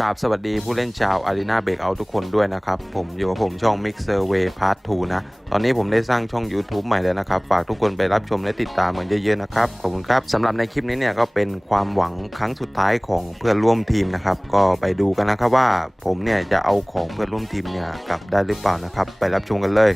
กราบสวัสดีผู้เล่นชาว Arena Breakout ทุกคนด้วยนะครับ ผมอยู่กับผมช่อง Mixer Way Part 2 นะ ตอนนี้ผมได้สร้างช่อง YouTube ใหม่แล้วนะครับ ฝากทุกคนไปรับชมและติดตามกันเยอะๆนะครับ ขอบคุณครับสำหรับในคลิปนี้เนี่ยก็เป็นความหวังครั้งสุดท้ายของเพื่อนร่วมทีมนะครับ ก็ไปดูกันนะครับว่าผมเนี่ยจะเอาของเพื่อนร่วมทีมเนี่ยกลับได้หรือเปล่านะครับ ไปรับชมกันเลย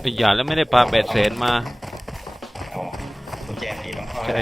ไอ้อย่าแล้วไม่ได้ปลาแปดแสนมากุญแจผีต้องเข้าใช่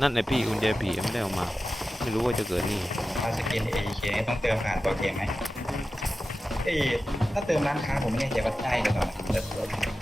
นั่นไอพี่กุญแจผีไม่ได้เอามา ไม่รู้ว่าจะเกิดนี่ถ้าสกิน AEK นี่ต้องเติมผ่านตัวเกมไหมเอ้ยถ้าเติมร้านค้าผมไม่แน่ใจว่าได้หรือเปล่านะแต่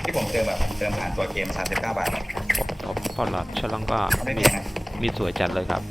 ที่ผมเติมแบบผมเติมผ่านตัวเกม 39 บาทนะพอพอหลับฉลังก็ไม่มีแพงนะมีสวยจัดเลยครับ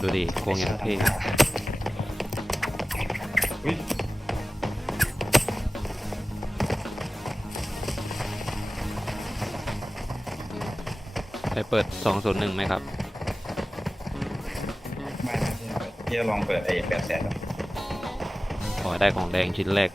ดูดิโคงอย่างเท่อุ๊ยไปเปิด 201ไหมครับ ไม่นะ ที่จะลองเปิดไอ้แปดแสนขอได้ของแดงชิ้นแรก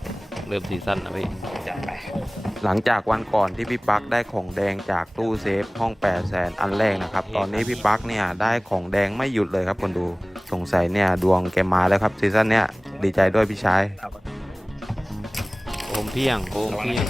เริ่มซีซั่นนะพี่จัดไปหลังจากวันก่อนที่พี่ปักได้ของแดงจากตู้เซฟห้อง8 0 0แสนอันแรกนะครับ ตอนนี้พี่ปักเนี่ยได้ของแดงไม่หยุดเลยครับคนดูสงสัยเนี่ยดวงแกมาแล้วครับซีซั่นเนี้ยดีใจด้วยพี่ชายโอมเพียงโอมเพียง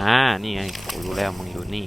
อ่า นี่ไงกูรู้แล้วมึงอยู่นี่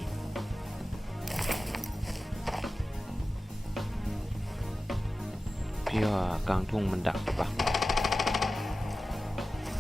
พี่ว่ากลางทุ่งมันดักปะ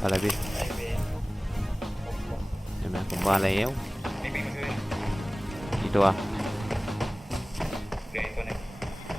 อะไรพี่ไอ้เวรเห็นไหมผมว่าแล้วไม่เป็นคือกี่ตัวเหลืออีกตัวหนึง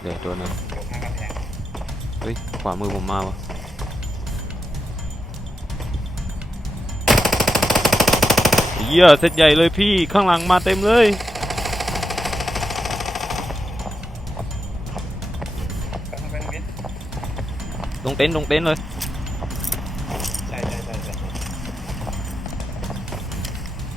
เหลือตัวหนึงอยู่ข้างกำแพงเฮ้ยขวามือผมมาวะ หี้ยเซตใหญ่เลยพี่ข้างหลังมาเต็มเลย ตรงเป็นมิดลงเต็นท์ลงเต็นท์เลย ใช่ใช่ใช่ใช่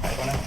ไปตัวนั้น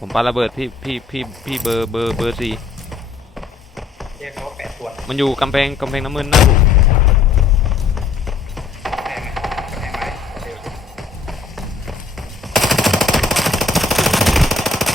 ผม ปาระเบิดพี่พี่พี่พี่เบอร์เบอร์เบอร์สี่เรียกเขาแปดตัวมันอยู่กำแพงกำแพงน้ำมันหน้าผมแพงไหมแพงไหมเดี๋ยว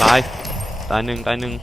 ตายตายหนึ่งตายหนึ่ง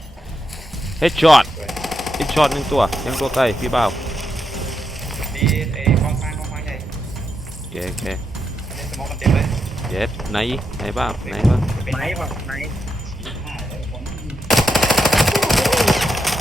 เฮดช็อตเฮดช็อตหนึ่งตัวยังตัวใกล้พี่บ้าวดีไอ้กองฟางกองฟางใหญ่โอเคโอเคเล่นสโมองมันเต็มเลยเย็ดไหนไหนบ้างไหนบ้าง เป็นไนแบบไนสี่ห้าเลยผม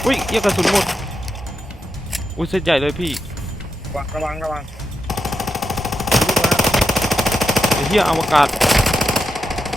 อุ้ยเหี้ยกระสุนหมด อุ้ยเซตใหญ่เลยพี่ระวังระวังไอ้เหี้ยอวกาศ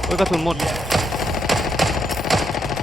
เฮ้ยกระสุนหมด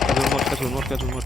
กระสุนหมดกระสุนหมดกระสุนหมด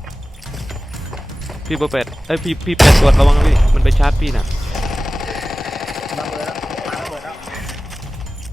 พี่เบอร์แปดเอ้ยพี่พี่แปดตรวจระวังนะพี่ มันไปชาร์จพี่น่ะ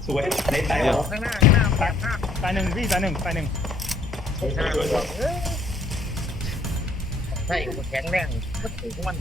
สวยเล่นได้เดี๋ยวหรอข้างหน้าข้างหน้าตายห้าตายหนึ่งพี่ตายหนึ่งตายหนึ่ง ใช่แข็งแรงก็ถึงมัน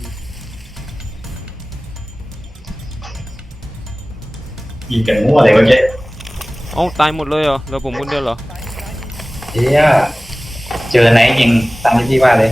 ยิงกันมั่วเลยเมื่อกี้เอ้าตายหมดเลยเหรอแล้วผมคนเดียวเหรอเฮียเจอไหนยิงตามที่พี่ว่าเลย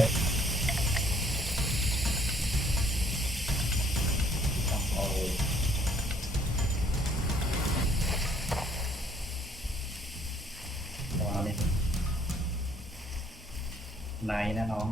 นายนะน้อง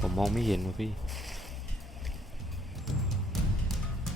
ผมมองไม่เห็นว่ะพี่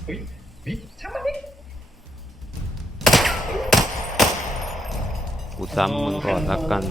เฮ้ยเฮ้ยทำมันดิกูซ้ำมึงก่อนละกัน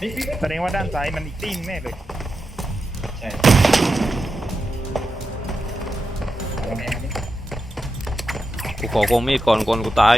นี่พี่แสดงว่าด้านซ้ายมันอีกติ้งแน่เลยใช่เอาแม่งดิกูขอโกงมีดก่อนก่อนกูตาย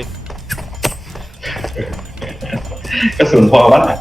กระสุนพอวะน่ะ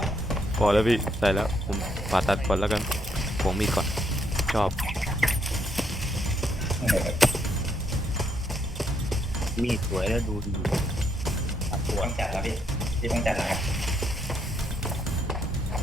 พอแล้วพี่ใส่แล้วผมผ่าตัดก่อนแล้วกันโกงมีดก่อนชอบมีสวยแล้วดูดีต้องจัดแล้วพี่พี่ต้องจัดนะครับ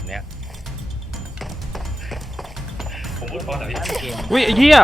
เนี้ยผมพูดพอแต่พี่อุ้ยไอ้เหี้ย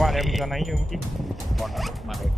ว่าแล้วมีตอนไหนอยู่เมื่อกี้ก่อนมาเลย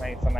ในสไน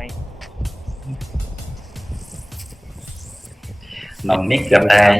น้องนิกเกือบตาย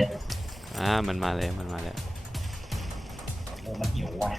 อ่ามันมาแล้วมันมาแล้วโอ้มันหิวว่ะ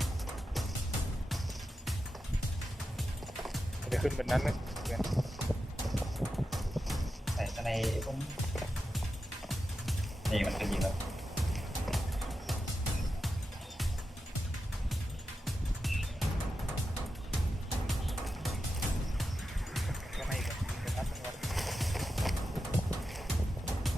มันจะขึ้นเป็นนั้นเลยใส่สไนตรงนี่มันจะยิงแล้ว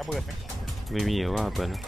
ระเบิดไหมไม่มีหรือว่าเปิดนะ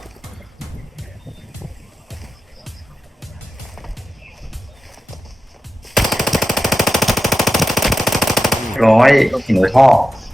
ร้อยหิวท่อ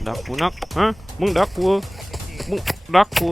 ดักกูนักฮะมึงดักกูมึงดักกู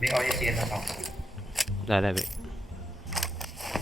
นี่เอาเอเจนมาสองได้ได้ไป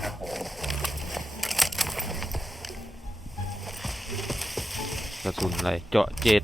ครับผมกระสุนอะไรเจาะเจ็ด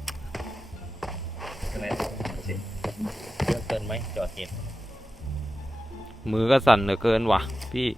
นไหมจอดเห็นมือก็สั่นเหลือเกินว่ะ พี่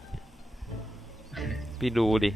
พี่ดูดิ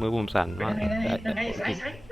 มือผมสั่นมาก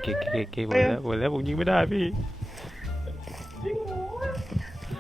เก๊กเก๊กเก๊กหมดแล้วหมดแล้วผมยิงไม่ได้พี่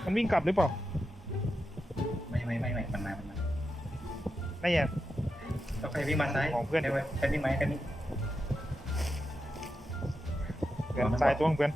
มันวิ่งกลับหรือเปล่า ไม่ไม่ไม่ไม่มันมามันมาไม่แย่ต้องใครวิ่งมาซ้ายของเพื่อนใครวิ่งใครวิ่งมากันนี่เพื่อนตายตัวของเพื่อน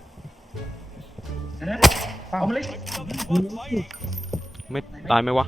เอามาเลยไม่ตายไหมวะ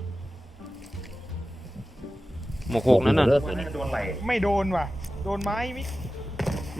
หมกหกนั่นน่ะ โดนไหลไม่โดนว่ะ โดนไม้มิ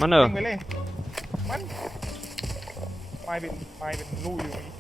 มันเออ ยิงไปเลย มันไม้เป็นไม้เป็นลูกอยู่นี่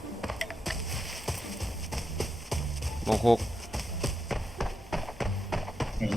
หมกหกนี่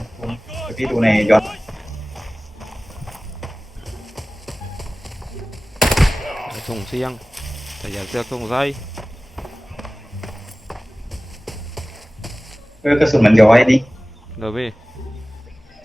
พี่ดูในย้อนส่งเสียงแต่อย่าเสือกส่งไส้ เออกระสุนมันย้อยดิเดี๋ยวพี่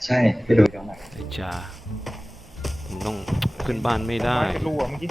ใช่ไปดูย้อนหน่อยไอ้จ่าผมต้องขึ้นบ้านไม่ได้ ไม้เป็นรูอะเมื่อกี้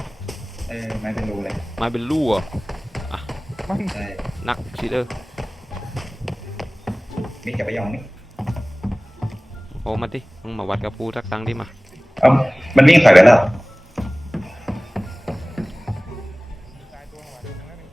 เออไม่เป็นรูเลยมาเป็นลู่อะมันใช่นักชิเดอร์มิกกับไปยองนี่โอ้มาดิมึงมาวัดกับกูสักตังดิมา เอ้ามันวิ่งถอยไปแล้วตายตัวของมันนั่นเอ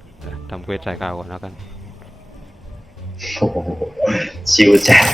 งทำเควสใส่กาวก่อนแล้วกัน โอ้โหชิวจัด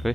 เฮ้ย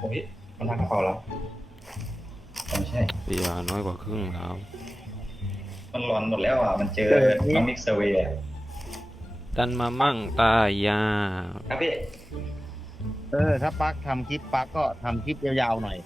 โอ้ยมันนั่งกระเป๋าแล้วไม่ใช่ เสียน้อยกว่าครึ่งแล้ว มันร้อนหมดแล้วอะ มันเจอน้องมิกเซอร์เวย์อะดันมามั่งตายา ครับพี่ เออ ถ้าปักทำคลิปปักก็ทำคลิปยาวๆหน่อย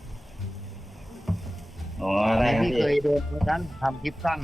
อ๋อได้ครับที่พี่ เคยโดนเหมือนกันทำคลิปสั้น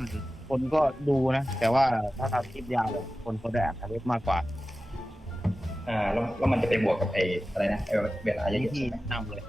คนก็ดูนะ แต่ว่าถ้าทำคลิปยาวคนเขาได้อ่านทะเลมากกว่าอ่า แล้วแล้วมันจะไปบวกกับไอ้อะไรนะไอ้เวลาเยที่อะๆที่ใช่ไหม แนะนำเลย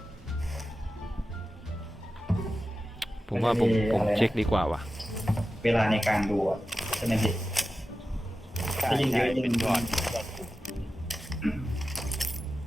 ผมว่าผมมันมีผมอะไร เช็คดีกว่าว่ะ เวลาในการดูอะใช่ไหมพี่ใช่ยิ่งเยใช่อะยิ่งเป็นก่อน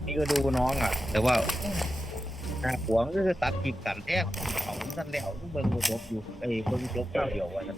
นี่ก็ดูน้องอะ แต่ว่าหน้าหัวมันก็คือตัดคลิปตัดแท้เขาสั้นแล้วเบิ่งบ่จบอยู่ไอ้เบิ่งจบเจ้าเดียวว่าจะ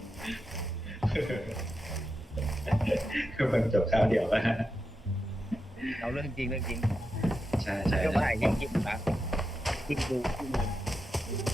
คือมันจบข้าวเดียวแล้วเอาเรื่องจริงเรื่องจริง ใช่ใช่ก็ไม่ได้ยังคลิปนะคลิปดูคลิปดู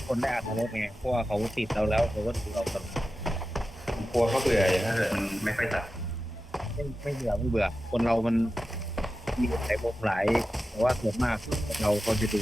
คนได้อ่านทะเลไงเพราะว่าเขาติดเราแล้วเขาก็ดูเราตลอด กลัวเขาเบื่อถ้าเกิดมันไม่ค่อยตัดไม่ไม่เบื่อไม่เบื่อ คนเรามันมีหลายมุมหลายแต่ว่าส่วนมากเราคนจะดู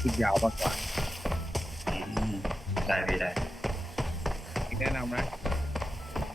คลิปยาวมากกว่าอืมได้พี่ได้ แนะนำนะ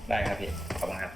ได้ครับพี่ ขอบคุณครับ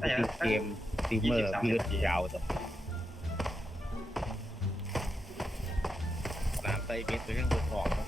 ถ้าอย่างตินั้นดเกมสตรีมเมอร์พี่ก็ยาวแต่น้ำไตเบสเป็นเรื่องตัวสอบนะ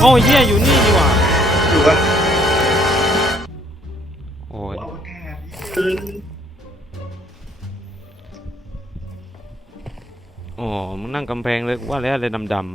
โอ้ยเหี้ยอยู่นี่ดีกว่าดูว่าโอ้ยอวกาศอ๋อมึงนั่งกำแพงเลยว่าแล้วอะไรดำ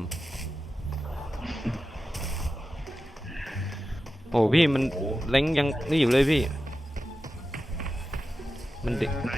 โอ้พี่มันเล้งยังนี่อยู่เลยพี่ มันเด็กไหน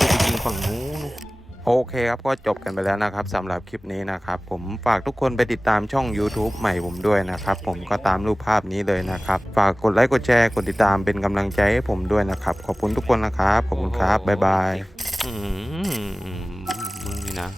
จะไปยิงฝั่งนู้น โอเคครับก็จบกันไปแล้วนะครับสำหรับคลิปนี้นะครับ ผมฝากทุกคนไปติดตามช่อง YouTube ใหม่ผมด้วยนะครับ ผมก็ตามรูปภาพนี้เลยนะครับ ฝากกดไลค์กดแชร์กดติดตามเป็นกำลังใจให้ผมด้วยนะครับ ขอบคุณทุกคนนะครับ ขอบคุณครับบ๊ายบายอืมมึงนี่นะ